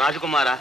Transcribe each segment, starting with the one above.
రాజకుమారా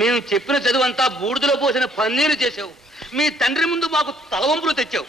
మేము చెప్పిన చదువంతా బూడిదలో పోసిన పన్నీరు చేసావు మీ తండ్రి ముందు మాకు తలవంపులు తెచ్చావు.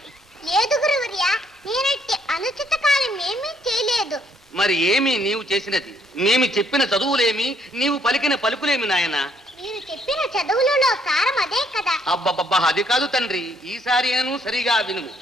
లేదు గురువర్యా నేనట్టి అనుచిత కాలం ఏమీ చేయలేదు. మరి ఏమి నీవు చేసినది? మేము చెప్పిన చదువులేమి నీవు పలికిన పలుకులేమి నాయనా? మీరు చెప్పిన చదువులలో సారం అదే కదా. అబ్బబ్బబ్బా అది కాదు తండ్రి. ఈసారి నేను సరిగా వినుము.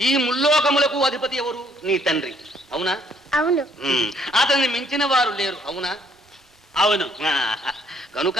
ఈ ముల్లోకములకు అధిపతి ఎవరు? నీ తండ్రి. అవునా? అవును. అతన్ని మించిన వారు లేరు. అవునా? అవును. కనుక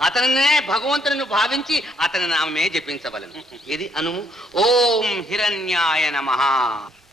అతనినే భగవంతుని భావించి అతని నామే జపించవలను. ఇది అనుము? ఓం హిరణ్యాయ నమః.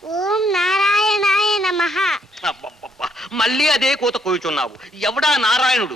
ఓం నారాయణాయ నమః. మళ్ళీ అదే కోత కోయుచున్నావు. ఎవడా నారాయణుడు?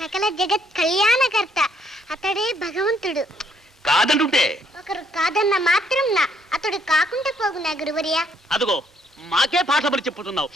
సకల జగత్ కళ్యాణకర్త. అతడే భగవంతుడు. కాదంటుంటే? ఒకరు కాదన్న మాత్రం నా. అతడు కాకుండా పోగునా గురువర్యా? అదిగో మాకే పాఠములు చెప్పుతున్నావు.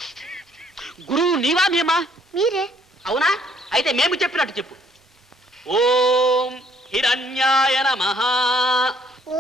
గురువు నీవా మేమా మీరే? అవునా? అయితే మేము చెప్పినట్టు చెప్పు. ఓం హిరణ్యాయ నమః.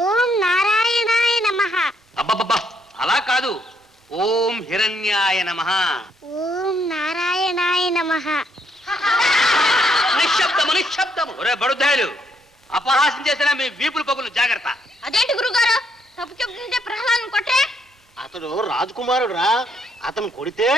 ఓం నారాయణాయ నమః. అబ్బబ్బబ్బా అలా కాదు. ఓం హిరణ్యాయ నమః. ఓం నారాయణాయ నమః. నిశ్శబ్దము నిశ్శబ్దము. ఒరే బడుద్దాయులు అపహాసం చేసిన మీ వీపులు పగులు జాగ్రత్త. అదేంటి గురుగారు? తప్పు చెప్తుంటే ప్రహ్లాదం కొట్టే? అతడు రాజకుమారుడు రా అతను కొడితే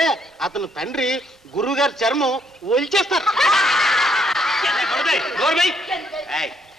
అతను తండ్రి గురువుగారి చర్మం ఒలిచేస్తారు.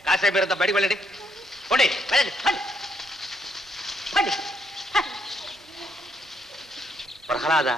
కాసేపు మీరంతా బయటికి వెళ్ళండి. పోండి. ప్రహ్లాద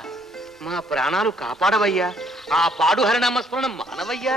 మా ప్రాణాలు కాపాడవయ్యా. ఆ పాడు హరినామ స్మరణ మానవయ్యా.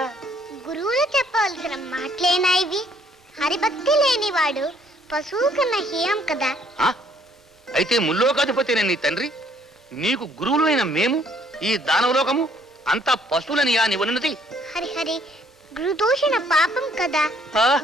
గురువులు చెప్పవలసిన మాటలేనా ఇవి? హరిభక్తి లేనివాడు పశువు కన్నా హీనం కదా. ఆ? అయితే ముల్లోకాధిపతినే నీ తండ్రి? నీకు గురువులైన మేము ఈ దానవలోకము అంతా పశువులని యా నివనున్నది హరి హరి గురుదోషణ పాపం కదా? ఆ?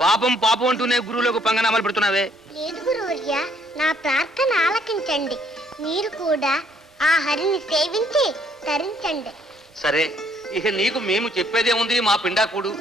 పాపం పాపం అంటూనే గురువులకు పంగనామాలు పెడుతున్నావే. లేదు గురువర్య నా ప్రార్థన ఆలకించండి. మీరు కూడా ఆ హరిని సేవించి తరించండి. సరే ఇక నీకు మేము చెప్పేదే ఉంది మా పిండాకుడు.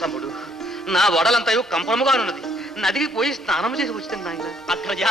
తమ్ముడు నా వడలంతయు కంపనముగానున్నది నదికి పోయి స్నానం చేసి వచ్చింది నాయన. అగ్రజ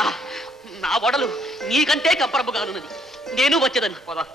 నా వడలు నీకంటే కంపరముగానున్నది నేను వచ్చేదని పోదా.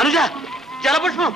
అనుజ జలపుష్పం.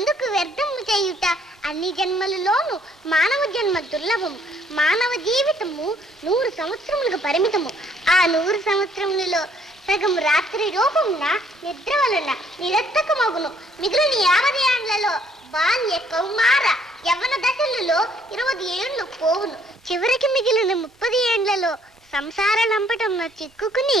జన్మ దుర్లభము మానవ జీవితము నూరు సంవత్సరములకు పరిమితము. ఆ నూరు సంవత్సరములలో సగం రాత్రి రూపమున నిద్ర వలన నిరత్తకమగును మిగిలిన యాభై ఏండ్లలో బాల్య కౌమార యవన దశలలో ఇరవై ఏళ్ళు పోవును. చివరికి మిగిలిన ముప్పది ఏండ్లలో సంసార లంపటంలో చిక్కుకుని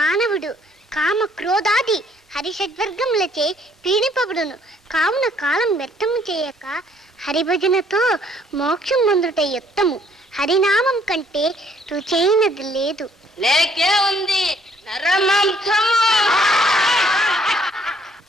మానవుడు కామ క్రోధాది హరిషడ్వర్గములచే పీడిపబడును. కావున కాలం వ్యర్థము చేయక హరిభజనతో మోక్షం పొందుట యుత్తము. హరినామం కంటే రుచైనది లేదు. లేకే ఉంది.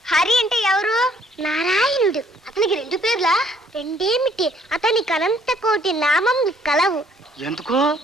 హరి అంటే ఎవరు? నారాయణుడు. అతనికి రెండు పేర్లా. రెండేమిటి? అతనికి అనంత కోటి నామం కలవు. ఎందుకు?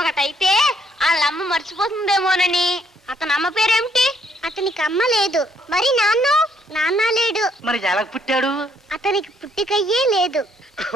ఒకటైతే వాళ్ళ అమ్మ మర్చిపోతుందేమోనని. అతని అమ్మ పేరేమిటి? అతనికి అమ్మ లేదు. మరి నాన్న? నాన్న లేడు. మరి ఎలా పుట్టాడు? అతనికి పుట్టికయ్యే లేదు.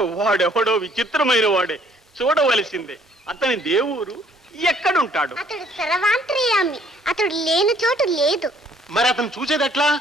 వాడెవడో విచిత్రమైన వాడే. చూడవలసిందే అతని దేవురు ఎక్కడుంటాడు? అతడు సర్వాంతర్యామి. అతడు లేని చోటు లేదు. మరి అతను చూసేది ఎట్లా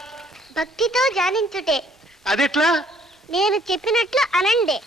భక్తితో జానించుటే. అదెట్లా? నేను చెప్పినట్లు అనండి.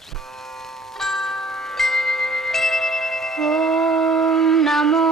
ఓం నమో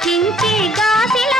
రచించి గాసిల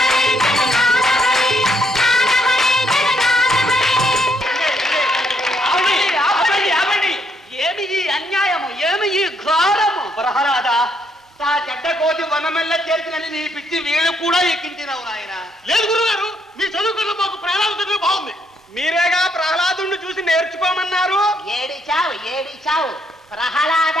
వల్ల చేర్చినని నీ పిచ్చి వీళ్ళు కూడా ఎక్కించినావు నాయన. లేదు గురుగారు మీ చదువుకున్న మాకు ప్రహ్లాదు బాగుంది. మీరేగా ప్రహ్లాదు చూసి నేర్చుకోమన్నారు? ఏడి చావు ఏడి చావు ప్రహ్లాద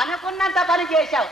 అనుకున్నంత పని చేశావు.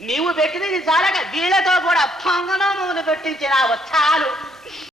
నీవు పెట్టినది చాలక వీళ్ళతో కూడా పొంగనమును పెట్టించినావు చాలు.